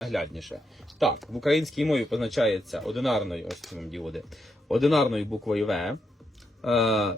наглядніше. Так, в українській мові позначається одинарною, ось вам діоди, одинарною буквою В, е,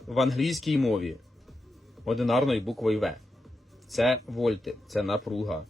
в англійській мові одинарною буквою В. Це вольти, це напруга.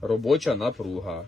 Робоча напруга.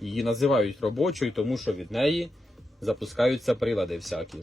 Її називають робочою, тому що від неї запускаються прилади всякі.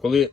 Коли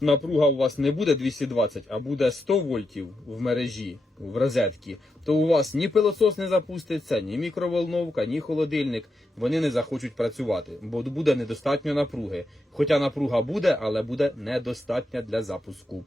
напруга у вас не буде 220, а буде 100 вольтів в мережі, в розетці, то у вас ні пилосос не запуститься, ні мікроволновка, ні холодильник. Вони не захочуть працювати, бо буде недостатньо напруги. Хоча напруга буде, але буде недостатня для запуску.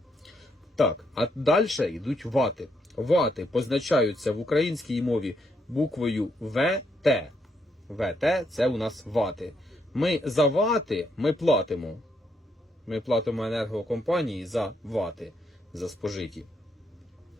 Так, а далі йдуть вати. Вати позначаються в українській мові буквою ВТ. ВТ це у нас вати. Ми за вати ми платимо. Ми платимо енергокомпанії за вати, за спожиті.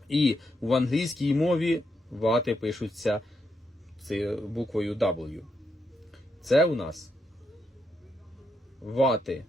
І в англійській мові вати пишуться буквою W. Це у нас вати.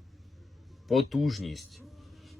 Потужність.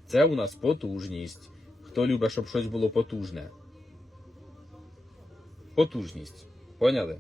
Це у нас потужність. Хто любить, щоб щось було потужне? Потужність. Поняли?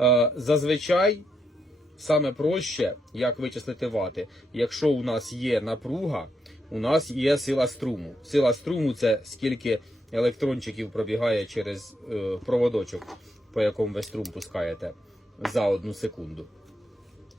Е, зазвичай саме проще, як вичислити вати. Якщо у нас є напруга, у нас є сила струму. Сила струму це скільки електрончиків пробігає через е, проводочок, по якому ви струм пускаєте за одну секунду.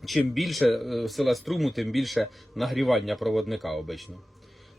Чим більше е, сила струму, тим більше нагрівання проводника обично.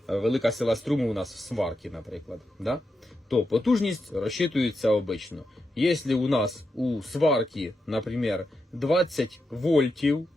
Е, Велика сила струму у нас в сварці, наприклад. Да? То потужність розчитується обично. Якщо у нас у сварки, наприклад, 20 вольтів,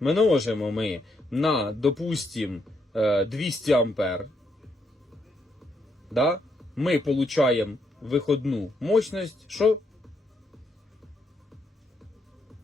множимо ми на, допустим, е, 200 ампер, да? ми получаємо виходну мощність, що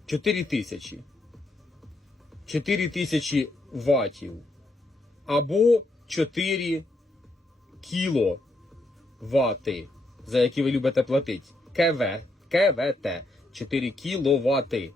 4000. 4000 ваттів. Або 4 кіло вати, за які ви любите платити. КВ, КВТ. 4 кіловати.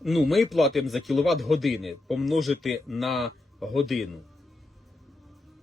Ну, ми платимо за кіловат години помножити на годину.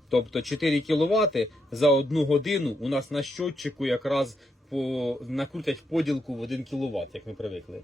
Тобто 4 кВт за одну годину у нас на щотчику якраз по, накрутять поділку в 1 кВт, як ми привикли.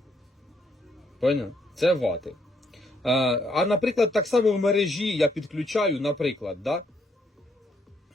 Поняв? Це вати. А, наприклад, так само в мережі я підключаю, наприклад, да?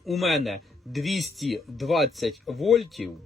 у мене 220 вольтів.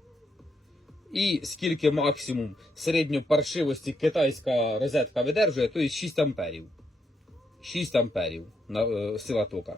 І скільки максимум середньопаршивості китайська розетка видержує, то є 6 амперів. 6 амперів на, е, сила тока.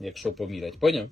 Якщо помірять, поняв?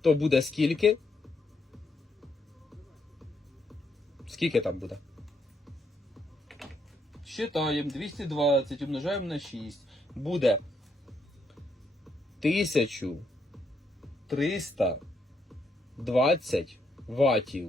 То буде скільки? Скільки там буде? Считаємо 220 умножаємо на 6. Буде 1320 ваттів.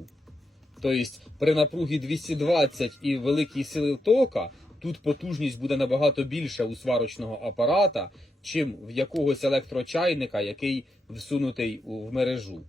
Тобто при напругі 220 і великій сили тока тут потужність буде набагато більша у сварочного апарата, чим в якогось електрочайника, який всунутий в мережу.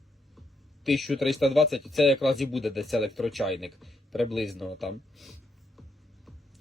1320 це якраз і буде десь електрочайник приблизно там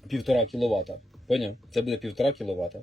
півтора кіловата. Поняв? Це буде півтора кіловата.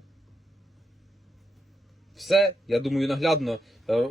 Все, я думаю, наглядно е,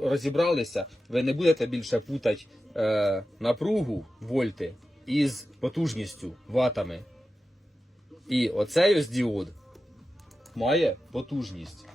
розібралися. Ви не будете більше путати е, напругу вольти із потужністю ватами. І оцей ось діод має потужність.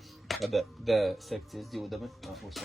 А де, де секція з діодами? А, ось.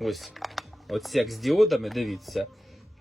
Ось. Отсек з діодами, дивіться.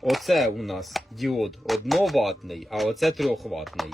Оце у нас діод 1 ватний, а оце 3 ватний.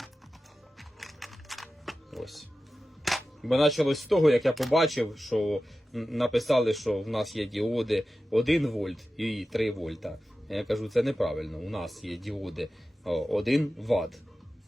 Ось. Бо почалось з того, як я побачив, що написали, що в нас є діоди 1 вольт і 3 вольта. Я кажу, це неправильно. У нас є діоди 1 ватт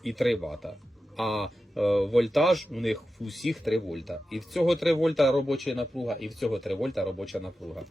і 3 ватта. А е, вольтаж у них в усіх 3 вольта. І в цього 3 вольта робоча напруга, і в цього 3 вольта робоча напруга.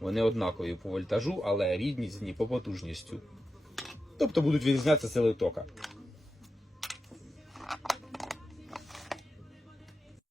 Вони однакові по вольтажу, але різні по потужністю. Тобто будуть відрізнятися сили тока.